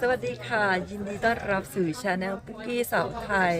สวัสดีค่ะ ยินดีต้อนรับสู่ชาแนลปุ๊กกี้สาวไทย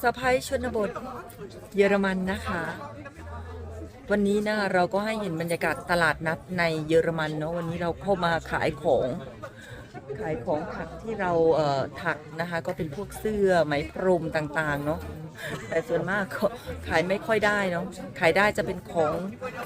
สะพ้ายชนบทเยอรมันนะคะ วันนี้นะเราก็ให้เห็นบรรยากาศตลาดนัดในเยอรมันเนาะวันนี้เราเข้ามาขายของขายของถักที่เราเอ่อถักนะคะ ก็เป็นพวกเสื้อไหมพรมต่างๆเนาะแต่ส่วนมากก็ขายไม่ค่อยได้เนาะขายได้จะเป็นของ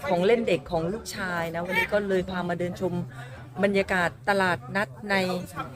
ของเล่นเด็กของลูกชายนะวันนี้ก็เลยพามาเดินชม บรรยากาศตลาดนัดใน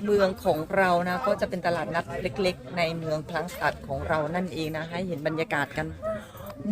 เมืองของเรานะก็จะเป็นตลาดนัดเล็ก ๆ ในเมืองพลังสัตว์ของเรานั่นเองนะให้เห็นบรรยากาศกัน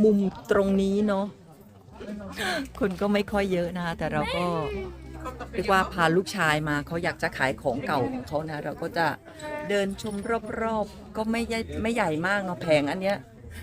มุมตรงนี้เนาะคนก็ไม่ค่อยเยอะนะแต่เราก็เรียกว่าพาลูกชายมาเขาอยากจะขายของเก่าของเขานะ เราก็จะเดินชมรอบๆ ก็ไม่ใหญ่ไม่ใหญ่มากเนาะแผงอันเนี้ย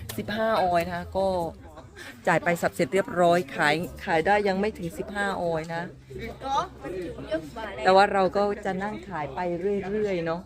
15 ออยนะก็ จ่ายไปสับเสร็จเรียบร้อยขายขายได้ยังไม่ถึง 15 ออยนะ แต่ว่าเราก็จะนั่งขายไปเรื่อยๆเนาะ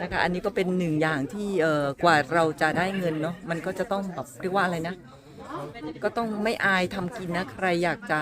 นะคะอันนี้ก็เป็นหนึ่งอย่างที่เอ่อกว่าเราจะได้เงินเนาะมันก็จะต้องแบบเรียกว่าอะไรนะ ก็ต้องไม่อายทำกินนะ ใครอยากจะ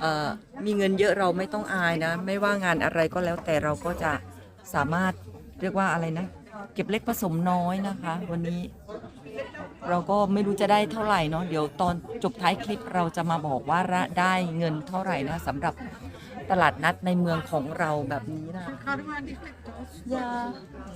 เอ่อมีเงินเยอะเราไม่ต้องอายนะ ไม่ว่างานอะไรก็แล้วแต่เราก็จะสามารถเรียกว่าอะไรนะ เก็บเล็กผสมน้อยนะคะ วันนี้ เราก็ไม่รู้จะได้เท่าไหร่เนาะเดี๋ยวตอนจบท้ายคลิปเราจะมาบอกว่าได้เงินเท่าไหร่นะสำหรับตลาดนัดในเมืองของเราแบบนี้นะยา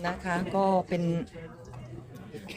นะคะก็เป็น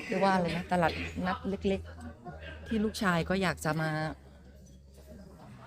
เรียกว่าอะไรนะตลาดนัดเล็กๆ ที่ลูกชายก็อยากจะมา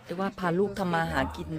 เรียกว่าพาลูกทำมาหากิน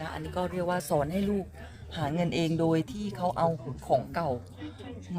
นะอันนี้ก็เรียกว่าสอนให้ลูก หาเงินเองโดยที่เขาเอาของเก่า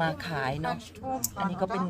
มาขายเนาะอันนี้ก็เป็น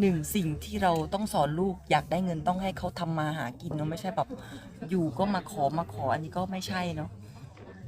หนึ่งสิ่งที่เราต้องสอนลูกอยากได้เงินต้องให้เขาทำมาหากินเนาะไม่ใช่แบบอยู่ก็มาขอมาขออันนี้ก็ไม่ใช่เนาะ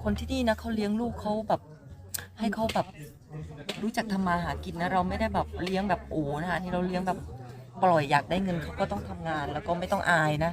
คนที่นี่นะเขาเลี้ยงลูกเขาแบบให้เขาแบบรู้จักทำมาหากินนะเราไม่ได้แบบเลี้ยงแบบโอ้นะอันนี้เราเลี้ยงแบบปล่อยอยากได้เงินเขาก็ต้องทำงานแล้วก็ไม่ต้องอายนะ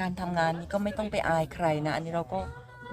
การทำงานนี้ก็ไม่ต้องไปอายใครนะ อันนี้เราก็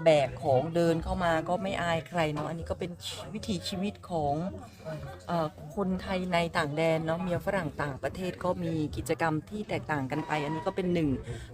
แบกของเดินเข้ามาก็ไม่อายใครเนาะอันนี้ก็เป็นวิถีชีวิตของอคนไทยในต่างแดนเนาะเมียฝรั่งต่างประเทศก็มีกิจกรรมที่แตกต่างกันไป อันนี้ก็เป็นหนึ่ง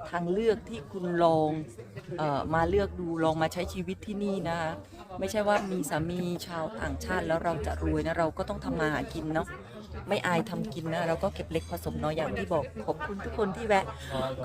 ทางเลือกที่คุณลองออมาเลือกดูลองมาใช้ชีวิตที่นี่นะคะไม่ใช่ว่ามีสามีชาวต่างชาติแล้วเราจะรวยนะเราก็ต้องทำมาหากินเนาะ ไม่อายทำกินนะเราก็เก็บเล็กผสมน้อยอย่างที่บอกขอบคุณทุกคนที่แวะ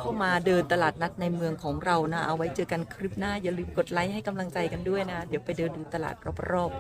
เข้ามาเดินตลาดนัดในเมืองของเรานะ เอาไว้เจอกันคลิปหน้าอย่าลืมกดไลค์ให้กำลังใจกันด้วยนะ เดี๋ยวไปเดินดูตลาดรอบ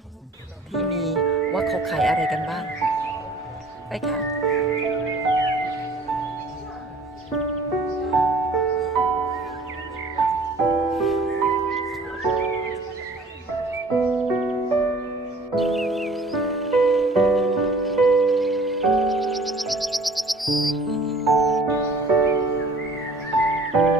ๆที่มีว่าเขาขายอะไรกันบ้างไปค่ะ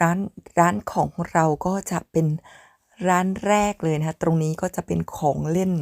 ร้านร้านของเราก็จะเป็นร้านแรกเลยนะคะตรงนี้ก็จะเป็นของเล่น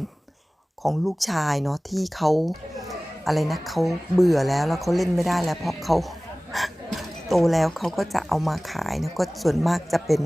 ของลูกชายเนาะที่เขาอะไรนะเขาเบื่อแล้วแล้วเขาเล่นไม่ได้แล้ว เพราะเขาโตแล้วเขาก็จะเอามาขายนะก็ส่วนมากจะเป็น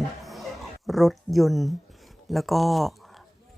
รถยนต์ แล้วก็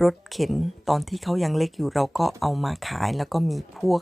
รถเข็นตอนที่เขายังเล็กอยู่เราก็เอามาขายแล้วก็มีพวก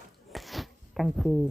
กางเกง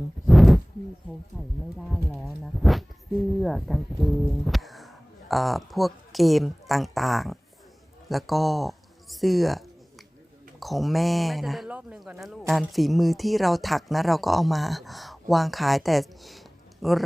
ที่เขาใส่ไม่ได้แล้วนะคะ สื้อกางเกงเอ่อพวกเกมต่างๆ แล้วก็เสื้อของแม่นะงานฝีมือที่เราถักนะเราก็เอามาวางขายแต่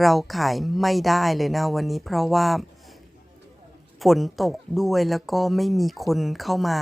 เราขายไม่ได้เลยนะวันนี้เพราะว่าฝนตกด้วยแล้วก็ไม่มีคนเข้ามา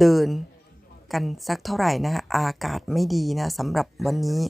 เดินกันสักเท่าไหร่นะอากาศไม่ดีนะสำหรับวันนี้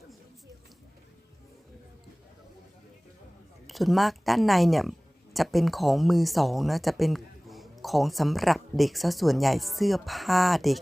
ส่วนมากด้านในเนี่ยจะเป็นของมือสองนะจะเป็นของสำหรับเด็กซะส่วนใหญ่เสื้อผ้าเด็ก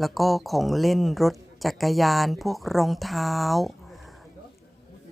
แล้วก็ของเล่นรถจักรยาน พวกรองเท้า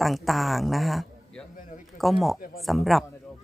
ต่างๆนะคะก็เหมาะสำหรับ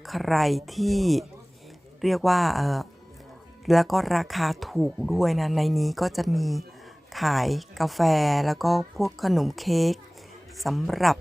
ใครที่เรียกว่าเออแล้วก็ราคาถูกด้วยนะ ในนี้ก็จะมีขายกาแฟแล้วก็พวกขนมเค้กสำหรับ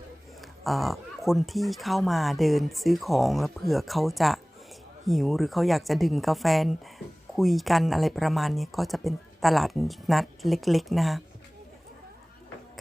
เออ คนที่เข้ามาเดินซื้อของแล้วเผื่อเขาจะหิวหรือเขาอยากจะดื่มกาแฟคุยกันอะไรประมาณนี้ก็จะเป็นตลาดนัดเล็กๆนะคะ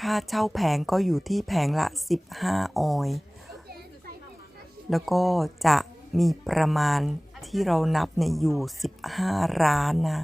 ค่าเช่าแผงก็อยู่ที่แผงละ 15 ออย แล้วก็จะมีประมาณที่เรานับเนี่ยอยู่ 15 ร้านนะ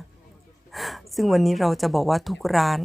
ซึ่งวันนี้เราจะบอกว่าทุกร้าน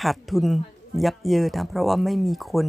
ขาดทุนยับเยินนะเพราะว่าไม่มีคน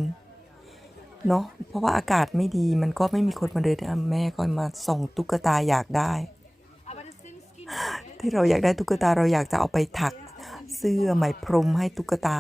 เนาะเพราะว่าอากาศไม่ดีมันก็ไม่มีคนมาเดินแม่ก็มาส่องตุ๊กตาอยากได้ ที่เราอยากได้ตุ๊กตาเราอยากจะเอาไปถักเสื้อไหมพรมให้ตุ๊กตา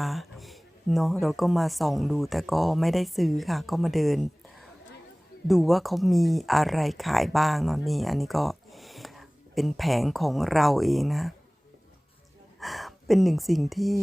เนาะเราก็มาส่องดูแต่ก็ไม่ได้ซื้อค่ะ ก็มาเดิน ดูว่าเขามีอะไรขายบ้างเนาะนี่ อันนี้ก็เป็นแผงของเราเองนะ เป็นหนึ่งสิ่งที่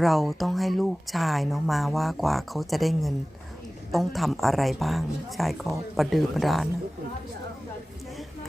เราต้องให้ลูกชายเนาะมาว่ากว่าเขาจะได้เงิน ต้องทำอะไรบ้างชายก็ประเดิมร้าน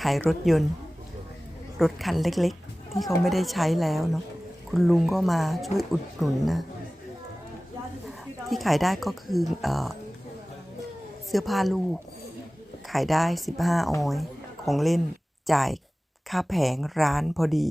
ขายรถยนต์ รถคันเล็กๆ ที่เขาไม่ได้ใช้แล้วเนาะคุณลุงก็มาช่วยอุดหนุนนะที่ขายได้ก็คือเออเสื้อผ้าลูก ขายได้ 15 ออย ของเล่นจ่ายค่าแผงร้านพอดี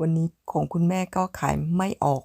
วันนี้ของคุณแม่ก็ขายไม่ออก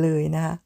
เลยนะคะ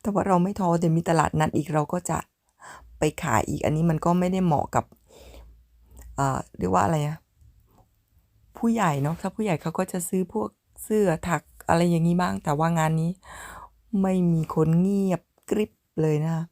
แต่ว่าเราไม่ท้อเดี๋ยวมีตลาดนัดอีกเราก็จะไปขายอีกอันนี้มันก็ไม่ได้เหมาะกับเอ่อเรียกว่าอะไรอะผู้ใหญ่เนาะถ้าผู้ใหญ่เขาก็จะซื้อพวกเสื้อถักอะไรอย่างนี้บ้าง แต่ว่างานนี้ไม่มีคนเงียบกริบเลยนะคะ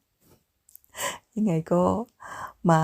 ยังไงก็มา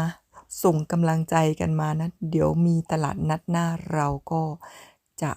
ส่งกำลังใจกันมานะ เดี๋ยวมีตลาดนัดหน้าเราก็จะ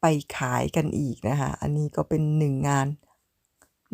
ไปขายกันอีกนะคะ อันนี้ก็เป็นหนึ่งงาน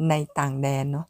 ในต่างแดนเนาะ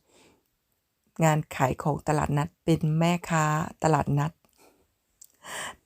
งานขายของตลาดนัดเป็นแม่ค้าตลาดนัด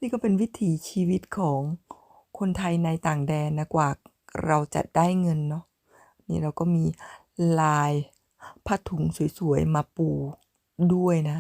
นี่ก็เป็นวิถีชีวิตของคนไทยในต่างแดนนะกว่าเราจะได้เงินเนาะนี่เราก็มีลายผ้าถุงสวยๆมาปูด้วยนะ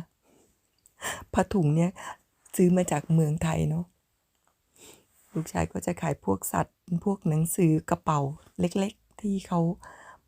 ผ้าถุงเนี่ยซื้อมาจากเมืองไทยเนาะลูกชายก็จะขายพวกสัตว์ พวกหนังสือกระเป๋าเล็กๆ ที่เขา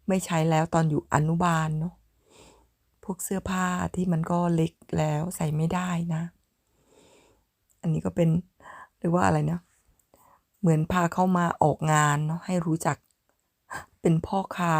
ไม่ใช้แล้วตอนอยู่อนุบาลเนาะพวกเสื้อผ้าที่มันก็เล็กแล้วใส่ไม่ได้นะ อันนี้ก็เป็นเรียกว่าอะไรนะ เหมือนพาเข้ามาออกงานเนาะให้รู้จักเป็นพ่อค้า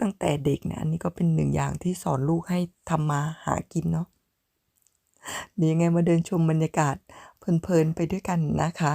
ตั้งแต่เด็กเนี่ยอันนี้ก็เป็นหนึ่งอย่างที่สอนลูกให้ทำมาหากินเนาะดียังไงมาเดินชมบรรยากาศเพลินๆไปด้วยกันนะคะ